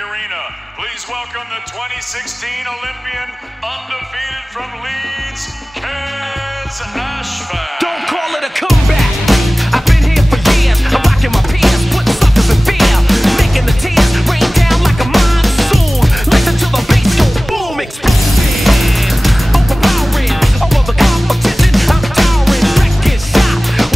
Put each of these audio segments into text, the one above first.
arena. Please welcome the 2016 Olympian, undefeated from Leeds,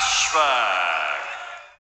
Ashford.